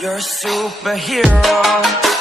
You're a superhero.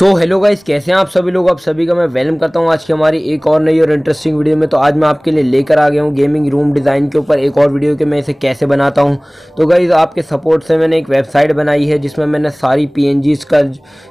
So hello guys कैसे हैं आप सभी लोग? आप सभी का मैं वेलकम करता हूँ आज की हमारी एक और नई और इंटरेस्टिंग वीडियो में। तो आज मैं आपके लिए लेकर आ गया हूँ गेमिंग रूम डिज़ाइन के ऊपर एक और वीडियो के, मैं इसे कैसे बनाता हूँ। तो गाइस आपके सपोर्ट से मैंने एक वेबसाइट बनाई है, जिसमें मैंने सारी पी का,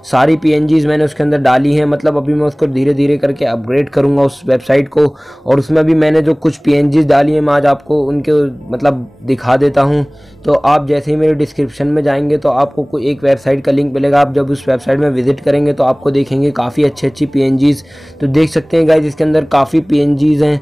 सारी पी मैंने उसके अंदर डाली हैं। मतलब अभी मैं उसको धीरे धीरे करके अपग्रेड करूँगा उस वेबसाइट को, और उसमें भी मैंने जो कुछ पी डाली हैं, मैं आज आपको उनके मतलब दिखा देता हूँ। तो आप जैसे ही मेरे डिस्क्रिप्शन में जाएँगे तो आपको एक वेबसाइट का लिंक मिलेगा। आप जब उस वेबसाइट में विज़िट करेंगे तो आपको देखेंगे काफ़ी अच्छी अच्छी पी तो देख सकते हैं गाइज़ इसके अंदर काफ़ी पी हैं।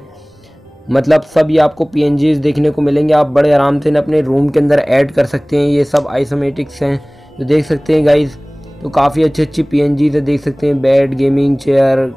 मतलब सब ये आपको पी देखने को मिलेंगे। आप बड़े आराम से अपने रूम के अंदर ऐड कर सकते हैं। ये सब आइसोमेटिक्स हैं। तो देख सकते हैं गाइज़ तो काफ़ी अच्छी अच्छी पी है। देख सकते हैं बेड गेमिंग चेयर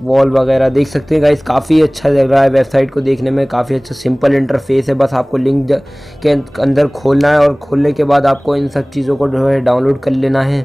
वॉल वगैरह। देख सकते हैं गाइस काफ़ी अच्छा लग रहा है वेबसाइट को देखने में। काफ़ी अच्छा सिंपल इंटरफेस है। बस आपको लिंक के अंदर खोलना है और खोलने के बाद आपको इन सब चीज़ों को जो है डाउनलोड कर लेना है।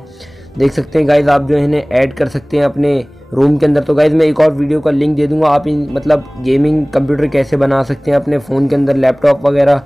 देख सकते हैं गाइज़ आप जो है इन्हें ऐड कर सकते हैं अपने रूम के अंदर। तो गाइज़ मैं एक और वीडियो का लिंक दे दूँगा। आप इन मतलब गेमिंग कंप्यूटर कैसे बना सकते हैं अपने फ़ोन के अंदर लैपटॉप वगैरह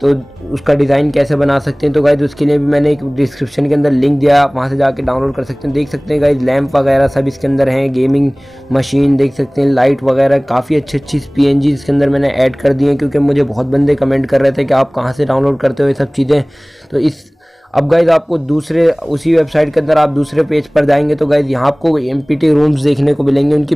तो उसका डिज़ाइन कैसे बना सकते हैं। तो गाइज़ उसके लिए भी मैंने एक डिस्क्रिप्शन के अंदर लिंक दिया आप वहाँ से जाके डाउनलोड कर सकते हैं। देख सकते हैं गाइज़ लैंप वगैरह सब इसके अंदर हैं गेमिंग मशीन देख सकते हैं लाइट वगैरह, काफ़ी अच्छी अच्छी पी एन जी इसके अंदर मैंने ऐड कर दी हैं, क्योंकि मुझे बहुत बंदे कमेंट कर रहे थे कि आप कहाँ से डाउनलोड करते हो ये सब चीज़ें। तो इस अब गाइज़ आपको दूसरे, उसी वेबसाइट के अंदर आप दूसरे पेज पर जाएँगे तो गाइज़ यहाँ आपको एम पी टी रूम्स देखने को मिलेंगे, उनकी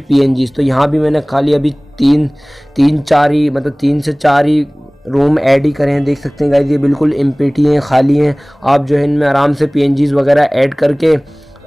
पी तो यहाँ भी मैंने खाली अभी तीन तीन, चार ही मतलब तीन से चार ही रूम ऐड ही करें देख सकते हैं गाइज़ ये बिल्कुल एम पी टी हैं, खाली हैं। आप जो है इनमें आराम से पी वगैरह ऐड करके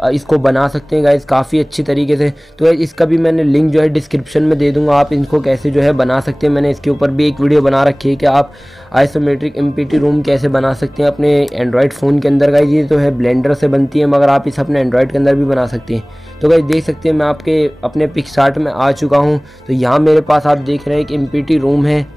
इसको बना सकते हैं गाइज़ काफ़ी अच्छी तरीके से। तो इसका भी मैंने लिंक जो है डिस्क्रिप्शन में दे दूँगा, आप इनको कैसे जो है बना सकते हैं। मैंने इसके ऊपर भी एक वीडियो बना रखी है कि आप आइसोमेट्रिक एमपीटी रूम कैसे बना सकते हैं अपने एंड्रॉयड फ़ोन के अंदर। गाइज़ ये तो है ब्लेंडर से बनती है, मगर आप इसे अपने एंड्रॉयड के अंदर भी बना सकते हैं। तो गाइज़ देख सकते हैं, मैं आपके अपने पिक्सार्ट में आ चुका हूँ। तो यहाँ मेरे पास आप देख रहे हैं एक एम रूम है।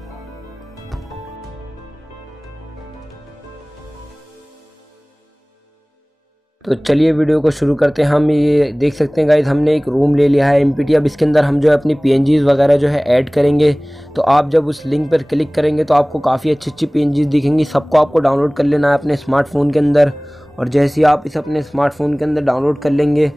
तो चलिए वीडियो को शुरू करते हैं। हम ये देख सकते हैं गाइज़ हमने एक रूम ले लिया है एमपीटी अब इसके अंदर हम जो है अपनी पी वगैरह जो है ऐड करेंगे। तो आप जब उस लिंक पर क्लिक करेंगे तो आपको काफ़ी अच्छी अच्छी पी दिखेंगी। सबको आपको डाउनलोड कर लेना है अपने स्मार्टफ़ोन के अंदर। और जैसे ही आप इसे अपने स्मार्टफ़ोन के अंदर डाउनलोड कर लेंगे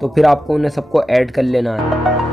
तो फिर आपको उन्हें सबको ऐड कर लेना है।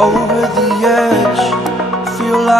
Feel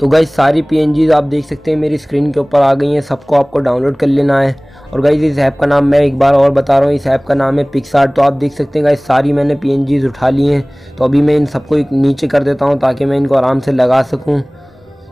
तो गाइज़ सारी पी आप देख सकते हैं मेरी स्क्रीन के ऊपर आ गई हैं, सबको आपको डाउनलोड कर लेना है। और गाइज़ इस ऐप का नाम मैं एक बार और बता रहा हूँ, इस ऐप का नाम है पिक्सार्ट तो आप देख सकते हैं गाइज़ सारी मैंने पी उठा ली हैं। तो अभी मैं इन सबको नीचे कर देता हूँ ताकि मैं इनको आराम से लगा सकूँ।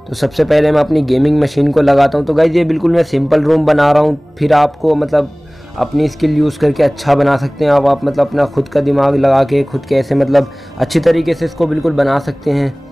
तो सबसे पहले मैं अपनी गेमिंग मशीन को लगाता हूँ। तो गाइज़ ये बिल्कुल मैं सिंपल रूम बना रहा हूँ। फिर आपको मतलब अपनी स्किल यूज़ करके अच्छा बना सकते हैं आप। आप मतलब अपना खुद का दिमाग लगा के, खुद कैसे मतलब अच्छी तरीके से इसको बिल्कुल बना सकते हैं।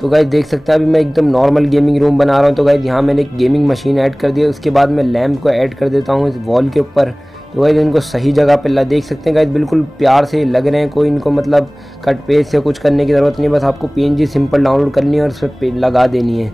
तो गाइज़ देख सकते हैं, अभी मैं एकदम नॉर्मल गेमिंग रूम बना रहा हूँ। तो गाइज़ यहाँ मैंने एक गेमिंग मशीन ऐड कर दिया। उसके बाद मैं लैम्प को ऐड कर देता हूँ इस वॉल के ऊपर। तो गाइज़ इनको सही जगह पर ला देख सकते हैं गाइज़ बिल्कुल प्यार से लग रहे हैं। कोई इनको मतलब कट पेज से कुछ करने की ज़रूरत नहीं बस आपको पीएनजी सिंपल डाउनलोड करनी है और उस पर लगा देनी है।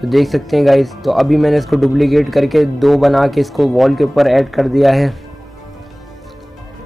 तो देख सकते हैं गाइज़ तो अभी मैंने इसको डुप्लीकेट करके दो बना के इसको वॉल के ऊपर ऐड कर दिया है।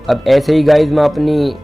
अब ऐसे ही गाइज़ मैं अपनी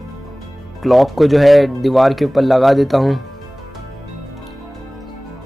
क्लॉक को जो है दीवार के ऊपर लगा देता हूँ।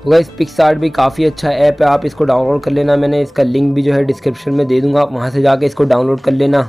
गाइस पिक्सार्ट भी काफ़ी अच्छा ऐप है, आप इसको डाउनलोड कर लेना। मैंने इसका लिंक भी जो है डिस्क्रिप्शन में दे दूँगा वहाँ से जाके इसको डाउनलोड कर लेना।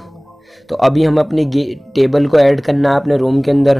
तो अभी हम अपनी टेबल को ऐड करना है अपने रूम के अंदर।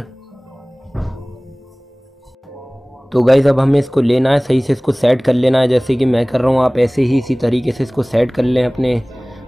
तो गाइज़ अब हमें इसको लेना है, सही से इसको सेट कर लेना है। जैसे कि मैं कर रहा हूँ, आप ऐसे ही इसी तरीके से इसको सेट कर लें अपने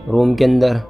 रूम के अंदर।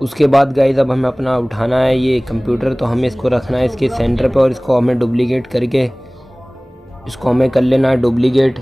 उसके बाद गाइज़ अब हमें अपना उठाना है ये कंप्यूटर तो हमें इसको रखना है इसके सेंटर पे और इसको हमें डुप्लीकेट करके इसको हमें कर लेना है डुप्लीकेट।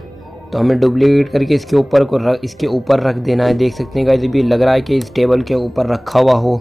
तो हमें डुप्लीकेट करके इसके ऊपर को रख, इसके ऊपर रख देना है। देख सकते हैं गाइस भी लग रहा है कि इस टेबल के ऊपर रखा हुआ हो।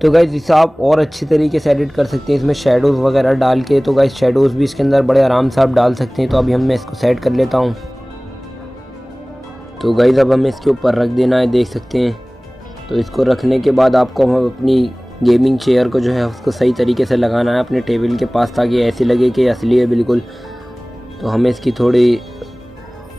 तो गाइज़ इसे आप और अच्छी तरीके से एडिट कर सकते हैं। इसमें शेडोज़ वगैरह डाल के तो गाइज़ शेडोज़ भी इसके अंदर बड़े आराम से आप डाल सकते हैं। तो अभी हम मैं इसको सेट कर लेता हूँ। तो गाइज़ अब हमें इसके ऊपर रख देना है, देख सकते हैं। तो इसको रखने के बाद आपको हम अपनी गेमिंग चेयर को जो है, उसको सही तरीके से लगाना है अपने टेबल के पास, ताकि ऐसे लगे कि असली है, बिल्कुल। तो हमें इसकी थोड़ी,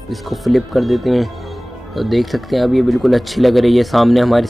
इसको फ्लिप कर देते हैं। तो देख सकते हैं, अब ये बिल्कुल अच्छी लग रही है सामने हमारी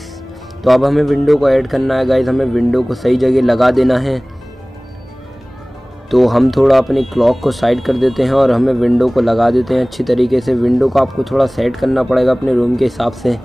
तो अब हमें विंडो को ऐड करना है गाइज़ हमें विंडो को सही जगह लगा देना है। तो हम थोड़ा अपनी क्लॉक को साइड कर देते हैं और हमें विंडो को लगा देते हैं अच्छी तरीके से। विंडो को आपको थोड़ा सेट करना पड़ेगा अपने रूम के हिसाब से।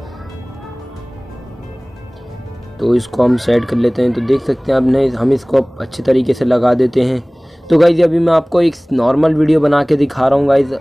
तो इसको हम सेट कर लेते हैं। तो देख सकते हैं, अब नहीं, हम इसको अच्छे तरीके से लगा देते हैं। तो गाइज़ अभी मैं आपको एक नॉर्मल वीडियो बना के दिखा रहा हूँ गाइज़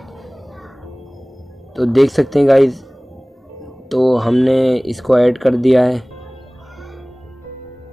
तो देख सकते हैं गाइज़ तो हमने इसको ऐड कर दिया है.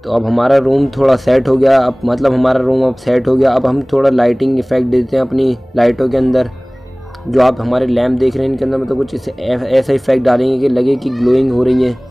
तो अब हमारा रूम थोड़ा सेट हो गया. अब मतलब हमारा रूम अब सेट हो गया. अब हम थोड़ा लाइटिंग इफ़ेक्ट देते हैं अपनी लाइटों के अंदर. जो आप हमारे लैम्प देख रहे हैं, इनके अंदर मतलब कुछ ऐसा इफ़ेक्ट डालेंगे कि लगे कि ग्लोइंग हो रही है.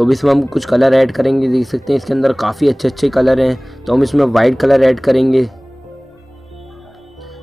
तो अब इसमें हम कुछ कलर ऐड करेंगे, देख सकते हैं इसके अंदर काफ़ी अच्छे अच्छे कलर हैं। तो हम इसमें वाइट कलर ऐड करेंगे।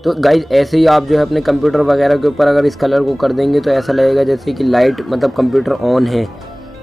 तो गाइज़ ऐसे ही आप जो है अपने कंप्यूटर वगैरह के ऊपर अगर इस कलर को कर देंगे तो ऐसा लगेगा जैसे कि लाइट मतलब कंप्यूटर ऑन है।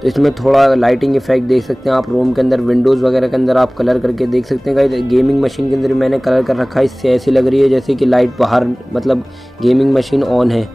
तो इसमें थोड़ा लाइटिंग इफ़ेक्ट देख सकते हैं आप रूम के अंदर विंडोज़ वगैरह के अंदर आप कलर करके देख सकते हैं। गाइज़ गेमिंग मशीन के अंदर मैंने कलर कर रखा है, इससे ऐसी लग रही है जैसे कि लाइट बाहर मतलब गेमिंग मशीन ऑन है।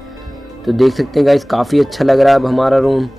तो देख सकते हैं गाइज़ काफ़ी अच्छा लग रहा है अब हमारा रूम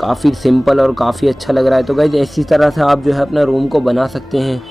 काफ़ी सिंपल और काफ़ी अच्छा लग रहा है। तो गाइज़ इसी तरह से आप जो है अपना रूम को बना सकते हैं।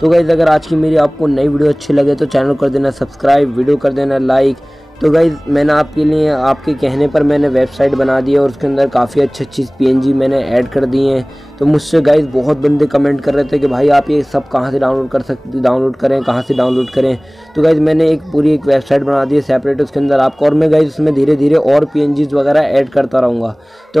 तो गाइज़ अगर आज की मेरी आपको नई वीडियो अच्छी लगे तो चैनल कर देना सब्सक्राइब वीडियो कर देना लाइक तो गाइज़ मैंने आपके लिए, आपके कहने पर मैंने वेबसाइट बना दी है और उसके अंदर काफ़ी अच्छी अच्छी पी मैंने ऐड कर दी हैं। तो मुझसे गाइज़ बहुत बंदे कमेंट कर रहे थे कि भाई आप ये सब कहाँ से डाउनलोड कर सकते डाउनलोड करें, कहाँ से डाउनलोड करें। तो गाइज़ मैंने एक पूरी एक वेबसाइट बना दी है सेपरेट उसके अंदर आपको और मैं गाइज़ उसमें धीरे धीरे और पी वगैरह ऐड करता रहूँगा। तो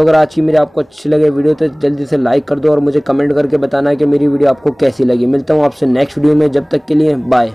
अगर आज की मेरी आपको अच्छी लगे वीडियो तो जल्दी से लाइक कर दो और मुझे कमेंट करके बताना कि मेरी वीडियो आपको कैसी लगी। मिलता हूँ आपसे नेक्स्ट वीडियो में, जब तक के लिए bye